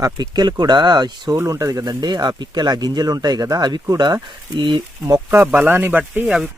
ఆ పిక్కలు కూడా సోలు ఉంటుంది కదండి ఆ పిక్కలు ఆ గింజలు ఉంటాయి కదా అవి కూడా ఈ మొక్క బలాన్ని బట్టి అవి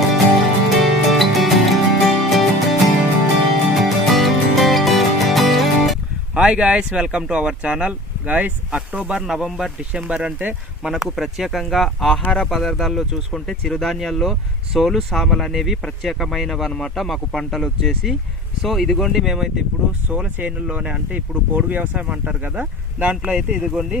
hi guys welcome to our channel guys October November December అంటే మనకు ప్రత్యేకంగా ఆహార పదార్థాల్లో చూసుకుంటే చిరుధాన్యాల్లో సోలు సామలు అనేవి ప్రత్యేకమైనవి అనమాట మాకు పంటలు వచ్చేసి. సో ఇదిగోండి మేమైతే ఇప్పుడు సోల చేనుల్లోనే అంటే ఇప్పుడు పోడు వ్యవసాయం అంటారు కదా. దాంట్లో అయితే ఇదిగోండి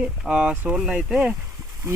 సోలను అయితే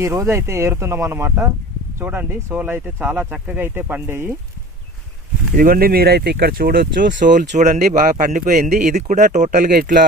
ఈ రోజు అయితే ఏరుతున్నాం అనమాట చూడండి సోలు అయితే చాలా చక్కగా అయితే పండేయి. ఇదిగోండి మీరైతే ఇక్కడ చూడొచ్చు. సోల్ చూడండి బాగా పండిపోయింది. ఇది కూడా టోటల్గా ఇట్లా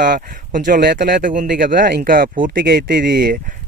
కొంచెం లేత లేతగా ఉంది కదా. ఇంకా పూర్తిగా అయితే ఇది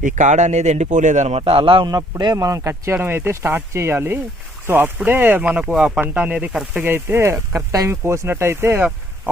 ఈ కాడ అనేది ఎండిపోలేదు అనమాట అలా ఉన్నప్పుడే మనం కట్ చేయడం అయితే స్టార్ట్ చేయాలి. సో అప్పుడే మనకు ఆ పంట అనేది కరెక్ట్గా అయితే కరెక్ట్ టైం కోసినట్టయితే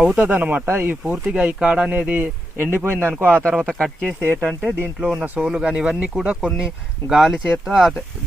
అవుతుంది అనమాట ఈ పూర్తిగా ఈ కాడ అనేది ఎండిపోయింది అనుకో ఆ తర్వాత కట్ చేసి ఏంటంటే దీంట్లో ఉన్న సోలు కానీ ఇవన్నీ కూడా కొన్ని గాలి చేత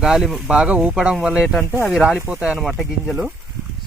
గాలి బాగా ఊపడం వల్ల ఏంటంటే అవి రాలిపోతాయి అనమాట గింజలు.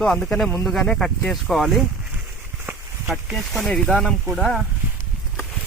సో అందుకనే ముందుగానే కట్ చేసుకోవాలి. కట్ చేసుకునే విధానం కూడా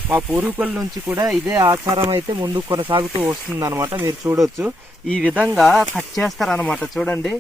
మా పూర్వీకుల నుంచి కూడా ఇదే ఆచారం అయితే ముందు కొనసాగుతూ వస్తుందన్నమాట. మీరు చూడొచ్చు. ఈ విధంగా కట్ చేస్తారనమాట చూడండి.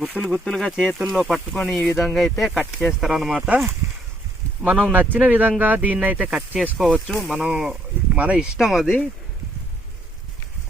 గుత్తులు గుత్తులుగా చేతుల్లో పట్టుకొని ఈ విధంగా అయితే కట్ చేస్తారనమాట మనం నచ్చిన విధంగా దీన్ని అయితే కట్ చేసుకోవచ్చు. మనం మన ఇష్టం అది.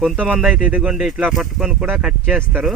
కొంతమంది అయితే ఇదిగోండి ఇట్లా పట్టుకొని కూడా కట్ చేస్తారు.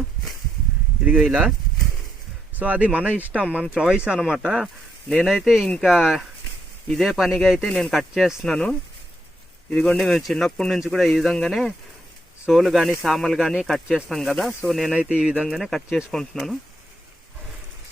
ఇదిగో ఇలా. సో అది మన ఇష్టం మన చాయిస్ అనమాట నేనైతే ఇంకా ఇదే పనిగా అయితే నేను కట్ చేస్తున్నాను. ఇదిగోండి మేము చిన్నప్పటి నుంచి కూడా ఈ విధంగానే సోలు కానీ సామలు కానీ కట్ చేస్తాం కదా. సో నేనైతే ఈ విధంగానే కట్ చేసుకుంటున్నాను.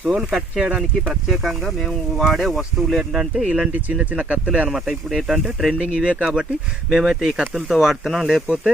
సోలు కట్ చేయడానికి ప్రత్యేకంగా మేము వాడే వస్తువులు ఏంటంటే ఇలాంటి చిన్న చిన్న కత్తులే అనమాట ఇప్పుడు ఏంటంటే ట్రెండింగ్ ఇవే కాబట్టి మేమైతే ఈ కత్తులతో వాడుతున్నాం. లేకపోతే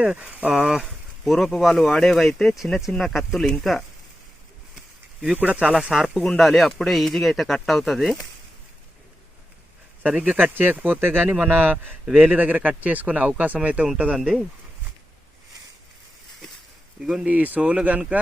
పూర్వపు వాళ్ళు వాడేవైతే చిన్న చిన్న కత్తులు ఇంకా ఇవి కూడా చాలా షార్ప్గా ఉండాలి. అప్పుడే ఈజీగా అయితే కట్ అవుతుంది. సరిగ్గా కట్ చేయకపోతే కానీ మన వేలి దగ్గర కట్ చేసుకునే అవకాశం అయితే ఉంటుందండి. ఇదిగోండి ఈ సోలు కనుక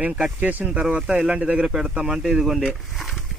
మేము కట్ చేసిన తర్వాత ఎలాంటి దగ్గర పెడతామంటే ఇదిగోండి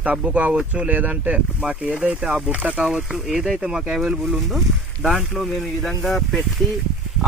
టబ్బు కావచ్చు లేదంటే మాకు ఏదైతే ఆ బుట్ట కావచ్చు ఏదైతే మాకు అవైలబుల్ ఉందో దాంట్లో మేము ఈ విధంగా పెట్టి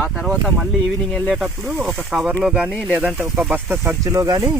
ఆ తర్వాత మళ్ళీ ఈవినింగ్ వెళ్ళేటప్పుడు ఒక కవర్లో కానీ లేదంటే ఒక బస్తా సంచిలో కానీ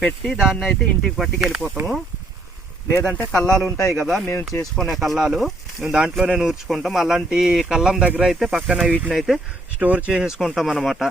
పెట్టి దాన్ని అయితే ఇంటికి పట్టుకెళ్ళిపోతాము. లేదంటే కల్లాలు ఉంటాయి కదా మేము చేసుకునే కల్లాలు మేము దాంట్లోనే నూర్చుకుంటాం. అలాంటి కల్లం దగ్గర అయితే పక్కన వీటిని అయితే స్టోర్ చేసేసుకుంటాం అనమాట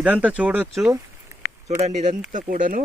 ఇదంతా చూడొచ్చు. చూడండి ఇదంతా కూడాను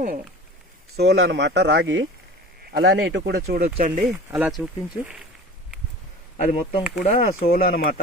సోల్ అనమాట రాగి. అలానే ఇటు కూడా చూడొచ్చండి. అలా చూపించు. అది మొత్తం కూడా సోల్ అనమాట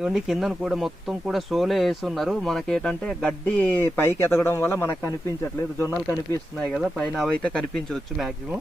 ఇవన్నీ కిందన కూడా మొత్తం కూడా సోలే వేస్తున్నారు. మనకేంటంటే గడ్డి పైకి ఎదగడం వల్ల మనకు కనిపించట్లేదు. జొన్నలు కనిపిస్తున్నాయి కదా పైన అవైతే కనిపించవచ్చు మ్యాక్సిమం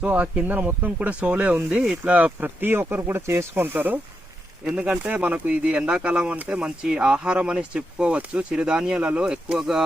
సో ఆ కిందన మొత్తం కూడా సోలే ఉంది. ఇట్లా ప్రతి ఒక్కరు కూడా చేసుకుంటారు. ఎందుకంటే మనకు ఇది ఎండాకాలం అంటే మంచి ఆహారం అనేసి చెప్పుకోవచ్చు. చిరుధాన్యాలలో ఎక్కువగా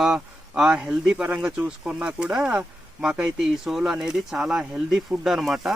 ఆ హెల్దీ పరంగా చూసుకున్నా కూడా మాకైతే ఈ సోలు అనేది చాలా హెల్దీ ఫుడ్ అనమాట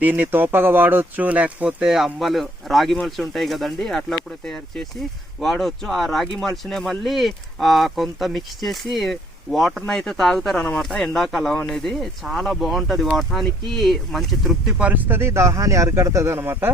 దీన్ని తోపగా వాడవచ్చు లేకపోతే అంబలు రాగి మల్చి ఉంటాయి కదండి అట్లా కూడా తయారు చేసి వాడవచ్చు ఆ రాగి మల్చినే మళ్ళీ కొంత మిక్స్ చేసి వాటర్ని అయితే తాగుతారు అనమాట ఎండాకాలం అనేది చాలా బాగుంటుంది. వాటానికి మంచి తృప్తి పరుస్తుంది దాహాన్ని అరికడుతుంది అనమాట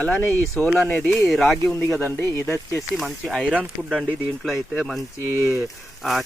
అలానే ఈ సోల్ అనేది రాగి ఉంది కదండి. ఇది వచ్చేసి మంచి ఐరన్ ఫుడ్ అండి. దీంట్లో అయితే మంచి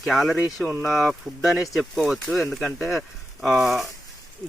క్యాలరీస్ ఉన్న ఫుడ్ అనేసి చెప్పుకోవచ్చు. ఎందుకంటే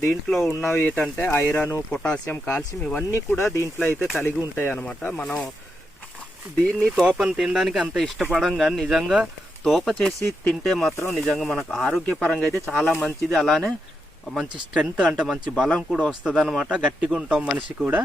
దీంట్లో ఉన్నవి ఏంటంటే ఐరన్ పొటాషియం కాల్షియం ఇవన్నీ కూడా దీంట్లో అయితే కలిగి ఉంటాయి అన్నమాట మనం దీన్ని తోపను తినడానికి అంత ఇష్టపడం కానీ నిజంగా తోప చేసి తింటే మాత్రం నిజంగా మనకు ఆరోగ్యపరంగా అయితే చాలా మంచిది. అలానే మంచి స్ట్రెంగ్త్ అంటే మంచి బలం కూడా వస్తుంది అనమాట గట్టిగా ఉంటాం మనిషి కూడా.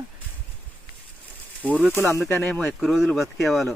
పూర్వీకులు అందుకనేమో ఎక్కువ రోజులు బతికేవాళ్ళు.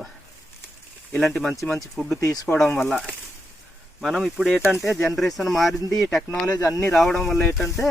ఇలాంటి మంచి మంచి ఫుడ్ తీసుకోవడం వల్ల. మనం ఇప్పుడు ఏంటంటే జనరేషన్ మారింది టెక్నాలజీ అన్నీ రావడం వల్ల ఏంటంటే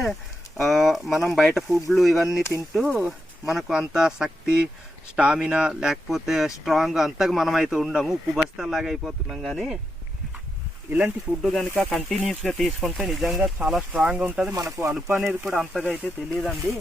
మనం బయట ఫుడ్లు ఇవన్నీ తింటూ మనకు అంత శక్తి స్టామినా లేకపోతే స్ట్రాంగ్ అంతగా మనం అయితే ఉండము. ఉప్పు బస్తాలాగా అయిపోతున్నాం కానీ ఇలాంటి ఫుడ్ కనుక కంటిన్యూస్గా తీసుకుంటే నిజంగా చాలా స్ట్రాంగ్ ఉంటుంది. మనకు అలుపు అనేది కూడా అంతగా అయితే తెలియదండి.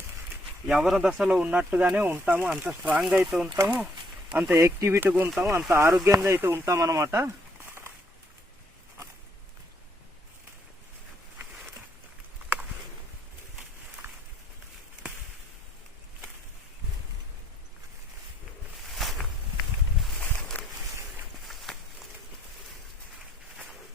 ఎవరి దశలో ఉన్నట్టుగానే ఉంటాము అంత స్ట్రాంగ్ అయితే ఉంటాము అంత యాక్టివిటీగా ఉంటాము అంత ఆరోగ్యంగా అయితే ఉంటాం అనమాట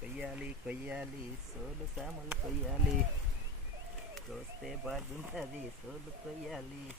కొయ్యాలి కొయ్యాలి సోలు సామలు కొయ్యాలి. చూస్తే బాగుంటుంది. సోలు కొయ్యాలి.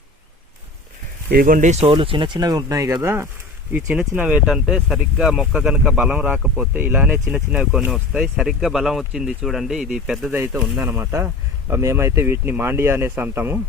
ఇదిగోండి సోలు చిన్న చిన్నవి ఉంటున్నాయి కదా. ఈ చిన్న చిన్నవి ఏంటంటే సరిగ్గా మొక్క కనుక బలం రాకపోతే ఇలానే చిన్న చిన్నవి కొన్ని వస్తాయి. సరిగ్గా బలం వచ్చింది చూడండి ఇది పెద్దది అయితే ఉందన్నమాట మేమైతే వీటిని మాండియా అనేసి అంటాము.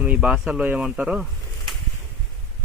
మీ భాషల్లో ఏమంటారో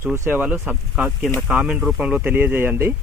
చూసేవాళ్ళు సబ్ కా- కింద కామెంట్ రూపంలో తెలియజేయండి.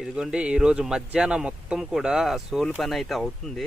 ఇదిగోండి ఈరోజు మధ్యాహ్నం మొత్తం కూడా సోలు పని అయితే అవుతుంది.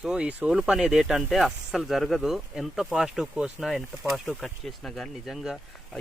సో ఈ సోలు పని ఏది ఏంటంటే అస్సలు జరగదు. ఎంత పాజిటివ్ కోసినా ఎంత పాజిటివ్ కట్ చేసినా కానీ నిజంగా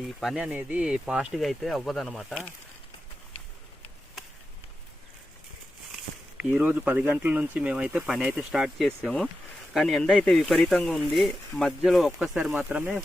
ఈ పని అనేది ఫాస్ట్గా అయితే అవ్వదనమాట ఈరోజు పది గంటల నుంచి మేమైతే పని అయితే స్టార్ట్ చేసాము. కానీ ఎండ అయితే విపరీతంగా ఉంది. మధ్యలో ఒక్కసారి మాత్రమే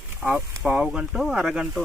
పావు గంట అరగంట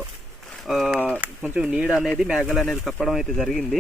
కొంచెం నీడ అనేది మేఘలు అనేది కప్పడం అయితే జరిగింది.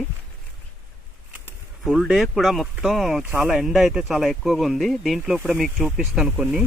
ఫుల్ డే కూడా మొత్తం చాలా ఎండ అయితే చాలా ఎక్కువగా ఉంది. దీంట్లో కూడా మీకు చూపిస్తాను కొన్ని.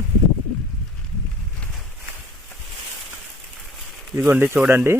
ఇదిగోండి చూడండి.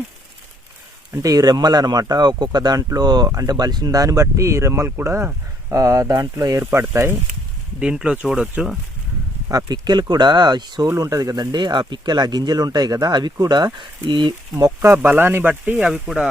అంటే ఈ రెమ్మలు అనమాట ఒక్కొక్క దాంట్లో అంటే బలిసిన దాన్ని బట్టి ఈ రెమ్మలు కూడా దాంట్లో ఏర్పడతాయి. దీంట్లో చూడొచ్చు. ఆ పిక్కెలు కూడా సోలు ఉంటుంది కదండి ఆ పిక్కెలు ఆ గింజలు ఉంటాయి కదా అవి కూడా ఈ మొక్క బలాన్ని బట్టి అవి కూడా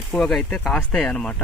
ఎక్కువగా అయితే కాస్తాయి అన్నమాట.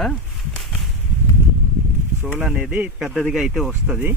సోల్ అనేది పెద్దదిగా అయితే వస్తుంది.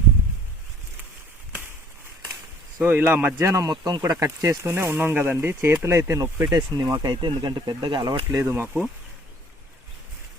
సో ఇలా మధ్యాహ్నం మొత్తం కూడా కట్ చేస్తూనే ఉన్నాం కదండి. చేతులు అయితే నొప్పి పెట్టేసింది మాకైతే ఎందుకంటే పెద్దగా అలవట్లేదు మాకు.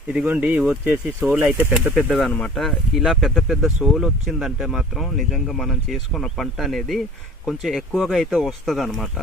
ఇదిగోండి వచ్చేసి సోల్ అయితే పెద్ద పెద్దగా అనమాట ఇలా పెద్ద పెద్ద సోల్ వచ్చిందంటే మాత్రం నిజంగా మనం చేసుకున్న పంట అనేది కొంచెం ఎక్కువగా అయితే వస్తుంది అనమాట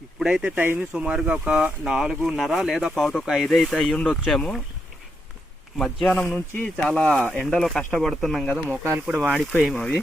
ఇప్పుడైతే టైం సుమారుగా ఒక నాలుగున్నర లేదా పావుతొక ఐదు అయితే అయ్యుండి వచ్చాము మధ్యాహ్నం నుంచి చాలా ఎండలో కష్టపడుతున్నాం కదా ముఖాలు కూడా వాడిపోయాము అవి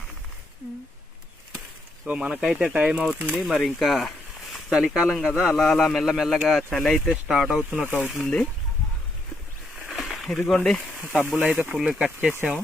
సో మనకైతే టైం అవుతుంది మరి ఇంకా చలికాలం కదా అలా అలా మెల్లమెల్లగా చలి అయితే స్టార్ట్ అవుతున్నట్టు అవుతుంది. ఇదిగోండి టబ్బులు అయితే ఫుల్ కట్ చేసాము.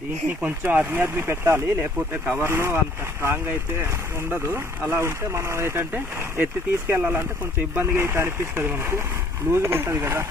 దీనికి కొంచెం అద్మి అద్మి పెట్టాలి లేకపోతే కవర్లో అంత స్ట్రాంగ్ అయితే ఉండదు. అలా ఉంటే మనం ఏంటంటే ఎత్తి తీసుకెళ్ళాలంటే కొంచెం ఇబ్బందిగా అయితే అనిపిస్తుంది మనకు. లూజ్గా ఉంటుంది కదా.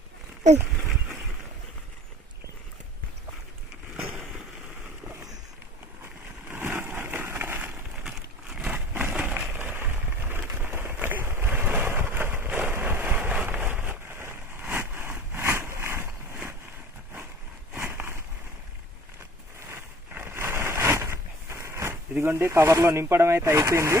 ఇదిగోండి కవర్లో నింపడం అయితే అయిపోయింది.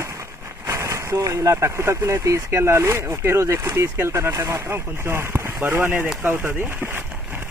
సో ఇలా తక్కువ తక్కువనే తీసుకెళ్ళాలి. ఒకే రోజు ఎక్కువ తీసుకెళ్తానంటే మాత్రం కొంచెం బరువు అనేది ఎక్కువ అవుతుంది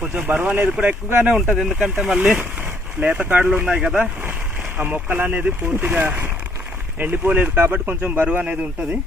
కొంచెం బరువు అనేది కూడా ఎక్కువగానే ఉంటుంది. ఎందుకంటే మళ్ళీ లేత కాడలు ఉన్నాయి కదా ఆ మొక్కలు అనేది పూర్తిగా ఎండిపోలేదు కాబట్టి కొంచెం బరువు అనేది ఉంటుంది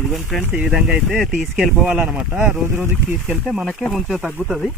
ఇదిగోండి ఫ్రెండ్స్ ఈ విధంగా అయితే తీసుకెళ్ళిపోవాలన్నమాట. రోజు రోజుకి తీసుకెళ్తే మనకే కొంచెం తగ్గుతుంది.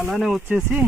అలానే వచ్చేసి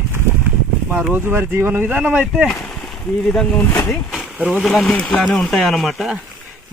మా రోజువారి జీవన విధానం అయితే ఈ విధంగా ఉంటుంది. రోజులన్నీ ఇట్లానే ఉంటాయన్నమాట.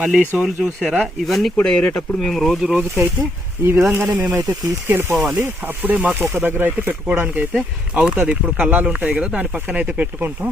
మళ్ళీ ఈ సోలు చూసారా? ఇవన్నీ కూడా ఏరేటప్పుడు మేము రోజు రోజుకైతే ఈ విధంగానే మేమైతే తీసుకెళ్ళిపోవాలి. అప్పుడే మాకు ఒక దగ్గర అయితే పెట్టుకోవడానికి అయితే అవుతుంది. ఇప్పుడు కళ్ళాలు ఉంటాయి కదా దాని పక్కన అయితే పెట్టుకుంటాం.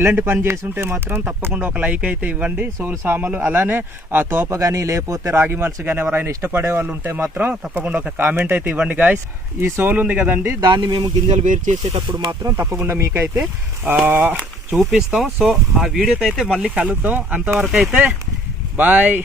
ఇలాంటి పని చేస్తుంటే మాత్రం తప్పకుండా ఒక లైక్ అయితే ఇవ్వండి. సోలు సామలు అలానే ఆ తోప కానీ లేకపోతే రాగి మలుసు కానీ ఎవరైనా ఇష్టపడే వాళ్ళు ఉంటే మాత్రం తప్పకుండా ఒక కామెంట్ అయితే ఇవ్వండి గాయస్ ఈ సోలు ఉంది కదండి దాన్ని మేము గింజలు వేరు చేసేటప్పుడు మాత్రం తప్పకుండా మీకైతే చూపిస్తాం. సో ఆ వీడియోతో అయితే మళ్ళీ కలుద్దాం. అంతవరకు అయితే బాయ్